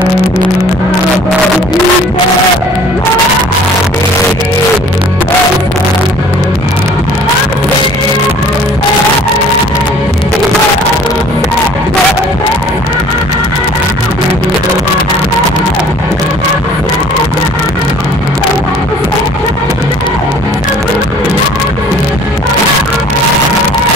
Thank you.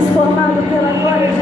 transformado pela glória de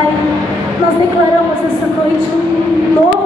Pai, nós declaramos essa noite um novo